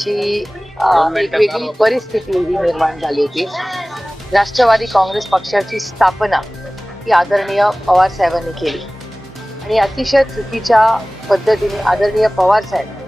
आजची एक वेगळी परिस्थिती ही निर्माण झाली होती. राष्ट्रवादी काँग्रेस पक्षाची स्थापना ही आदरणीय पवार साहेबांनी केली. आणि अतिशय चुकीच्या पद्धतीने आदरणीय पवार साहेब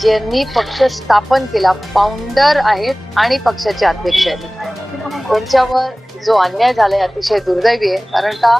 ज्यांनी पक्ष स्थापन केला फाउंडर आहेत आणि पक्षाचे अध्यक्ष आहेत. त्यांच्यावर जो अन्याय झालाय अतिशय दुर्दैवी आहे. कारण का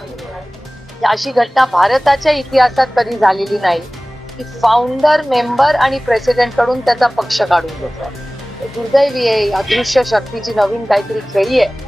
अशी घटना भारताच्या इतिहासात कधी झालेली नाही. की फाउंडर मेंबर आणि प्रेसिडेंटकडून त्याचा पक्ष काढून घेतो दुर्दैवी आहे अदृश्य शक्तीची नवीन काहीतरी खेळी आहे.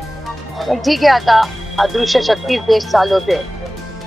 पण ठीक आहे आता अदृश्य शक्तीच देश चालवते.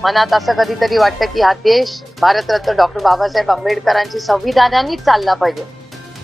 मनात असं कधीतरी वाटतं की हा देश भारतरत्न डॉक्टर बाबासाहेब आंबेडकरांची संविधानानेच चालला पाहिजे.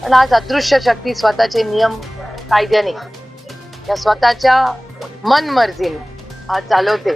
पण आज अदृश्य शक्ती स्वतःचे नियम कायद्याने या स्वतःच्या मनमर्जीने आज चालवते.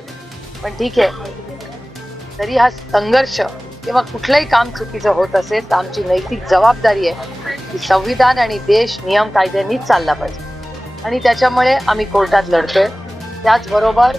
पण ठीक आहे तरी हा संघर्ष किंवा कुठलंही काम चुकीचं होत असेल तर आमची नैतिक जबाबदारी आहे की संविधान आणि देश नियम कायद्यांनीच चालला पाहिजे. आणि त्याच्यामुळे आम्ही कोर्टात लढतोय. त्याचबरोबर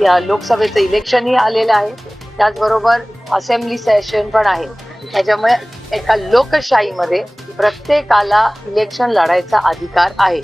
या लोकसभेचं इलेक्शनही आलेलं आहे. त्याचबरोबर असेंब्ली सेशन पण आहे. त्याच्यामुळे एका लोकशाहीमध्ये प्रत्येकाला इलेक्शन लढायचा अधिकार आहे.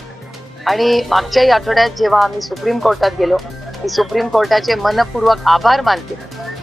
आणि मागच्याही आठवड्यात जेव्हा आम्ही सुप्रीम कोर्टात गेलो की सुप्रीम कोर्टाचे मनपूर्वक आभार मानते.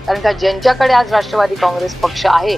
कारण का ज्यांच्याकडे आज राष्ट्रवादी काँग्रेस पक्ष आहे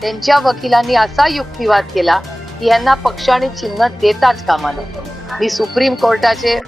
त्यांच्या वकिलांनी असा युक्तिवाद केला की यांना पक्ष आणि चिन्ह देताच कामा नये. मी सुप्रीम कोर्टाचे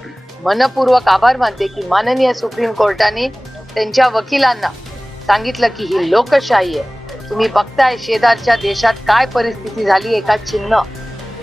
मनपूर्वक आभार मानते की माननीय सुप्रीम कोर्टाने त्यांच्या वकिलांना सांगितलं की ही लोकशाही आहे. तुम्ही बघताय शेजारच्या देशात काय परिस्थिती झाली एका चिन्ह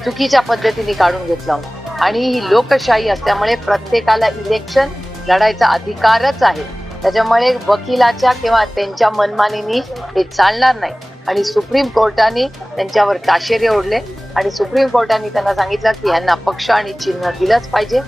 चुकीच्या पद्धतीने काढून घेतलं. आणि ही लोकशाही असल्यामुळे प्रत्येकाला इलेक्शन लढायचा अधिकारच आहे. त्याच्यामुळे वकिलाच्या किंवा त्यांच्या मनमानीनी हे चालणार नाही. आणि सुप्रीम कोर्टाने त्यांच्यावर ताशेरे ओढले. आणि सुप्रीम कोर्टाने त्यांना सांगितलं की यांना पक्ष आणि चिन्ह दिलंच पाहिजे.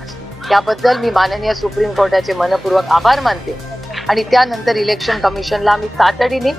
त्याबद्दल मी माननीय सुप्रीम कोर्टाचे मनपूर्वक आभार मानते. आणि त्यानंतर इलेक्शन कमिशनला आम्ही तातडीने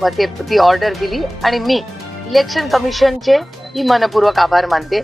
व ते ती ऑर्डर दिली. आणि मी इलेक्शन कमिशनचे ही मनपूर्वक आभार मानते.